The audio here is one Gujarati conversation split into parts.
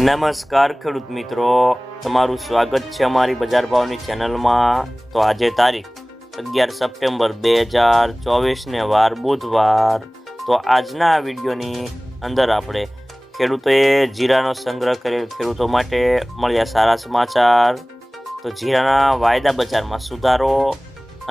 નમસ્કાર, ખેડૂત મિત્રો. તમારું સ્વાગત છે અમારી બજાર ભાવની ચેનલમાં. તો આજે તારીખ અગિયાર સપ્ટેમ્બર બે હજાર ચોવીસને વાર બુધવાર. તો આજના વિડીયોની અંદર આપણે ખેડૂતોએ જીરાનો સંગ્રહ કરેલ ખેડૂતો માટે મળ્યા સારા સમાચાર. તો જીરાના વાયદા બજારમાં સુધારો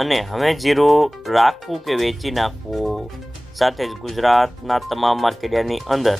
અને હવે જીરું રાખવું કે વેચી નાખવું. સાથે જ ગુજરાતના તમામ માર્કેટયાર્ડની અંદર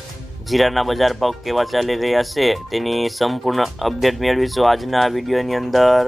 જીરાના બજાર ભાવ કેવા ચાલી રહ્યા છે તેની સંપૂર્ણ અપડેટ મેળવીશું આજના વિડીયોની અંદર.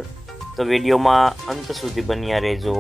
તો વિડીયોમાં અંત સુધી બન્યા રહેજો.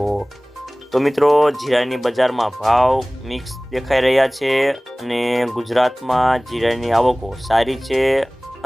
તો મિત્રો, જીરાની બજારમાં ભાવ મિક્સ દેખાઈ રહ્યા છે અને ગુજરાતમાં જીરાની આવકો સારી છે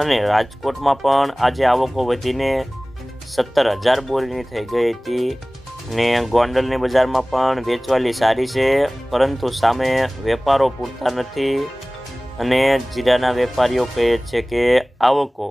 અને રાજકોટમાં પણ આજે આવકો વધીને સત્તર હજાર બોરીની થઈ ગઈ હતી ને ગોંડલની બજારમાં પણ વેચવાલી સારી છે, પરંતુ સામે વેપારો પૂરતા નથી. અને જીરાના વેપારીઓ કહે છે કે આવકો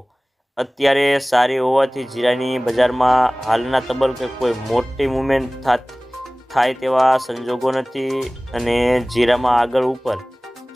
અત્યારે સારી હોવાથી જીરાની બજારમાં હાલના તબક્કે કોઈ મોટી મુવમેન્ટ થાય તેવા સંજોગો નથી અને જીરામાં આગળ ઉપર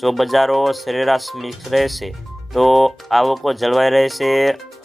જો બજારો સરેરાશ મિક્સ રહેશે, તો આવકો જળવાઈ રહેશે.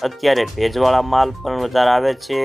અત્યારે ભેજવાળા માલ પણ વધારે આવે છે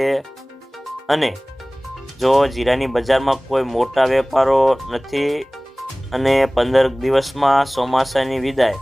અને જો જીરાની બજારમાં કોઈ મોટા વેપારો નથી અને પંદર દિવસમાં ચોમાસાની વિદાય.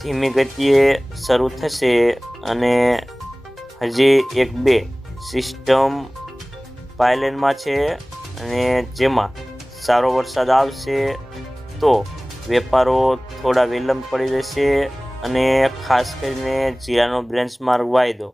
ધીમી ગતિએ શરૂ થશે અને હજી એક બે સિસ્ટમ પાયલેનમાં છે અને જેમાં સારો વરસાદ આવશે તો વેપારો થોડા વિલંબ પડી જશે અને ખાસ કરીને જીરાનો બ્રેન્ચમાર્ક વાયદો.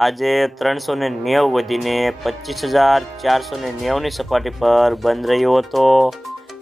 આજે ત્રણસો ને નેવું વધીને પચીસ હજાર ચારસો ને નેવુંની સપાટી પર બંધ રહ્યો હતો.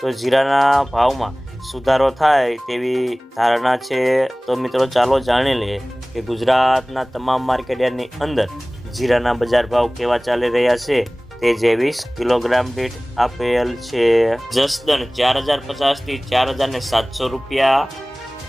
તો જીરાના ભાવમાં સુધારો થાય તેવી ધારણા છે. તો મિત્રો, ચાલો જાણી લઈએ કે ગુજરાતના તમામ માર્કેટયાર્ડની અંદર જીરાના બજાર ભાવ કેવા ચાલી રહ્યા છે. તે જેવીસ કિલોગ્રામ દીઠ આપેલ છે. જસદણ ચાર હજાર પચાસથી ચાર હજાર ને સાતસો રૂપિયા.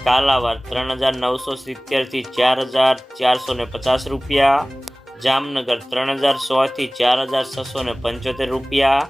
કાલાવાર ત્રણ હજાર નવસો સિત્તેરથી ચાર હજાર ચારસો ને પચાસ રૂપિયા. જામનગર ત્રણ હજાર સોથી ચાર હજાર છસો ને પંચોતેર રૂપિયા.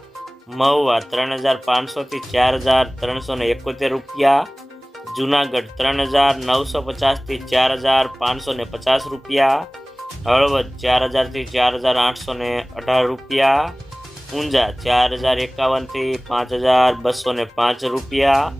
મહુવા ત્રણ હજાર પાંચસોથી ચાર હજાર ત્રણસો ને એકોતેર રૂપિયા. જુનાગઢ ત્રણ હજાર નવસો પચાસથી ચાર હજાર પાંચસો ને પચાસ રૂપિયા. હળવદ ચાર હજારથી ચાર હજાર આઠસો ને અઢાર રૂપિયા. ઊંઝા ચાર હજાર એકાવનથી પાંચ હજાર બસો ને પાંચ રૂપિયા.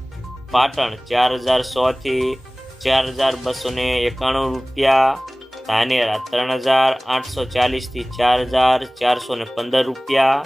પાટણ ચાર હજાર સોથી ચાર હજાર બસો ને એકાણું રૂપિયા. ધાનેરા ત્રણ હજાર આઠસો ચાલીસથી ચાર હજાર ચારસો ને પંદર રૂપિયા.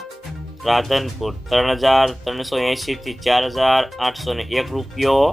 રાધનપુર ત્રણ હજાર ત્રણસો એંશીથી ચાર હજાર આઠસો ને એક રૂપિયો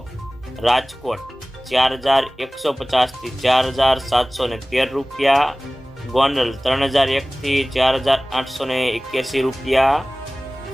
રાજકોટ ચાર હજાર એકસો પચાસથી ચાર હજાર સાતસો ને તેર રૂપિયા ગોંડલ ત્રણ હજાર એકથી ચાર હજાર આઠસો ને એક્યાસી રૂપિયા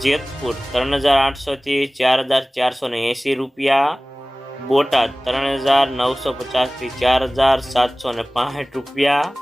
જેતપુર ત્રણ હજાર આઠસોથી ચાર હજાર ચારસો ને એંસી રૂપિયા બોટાદ ત્રણ હજાર નવસો પચાસથી ચાર હજાર સાતસો ને પાંસઠ રૂપિયા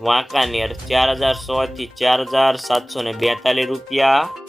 વાંકાનેર ચાર હજાર સોથી ચાર હજાર સાતસો ને બેતાલીસ રૂપિયા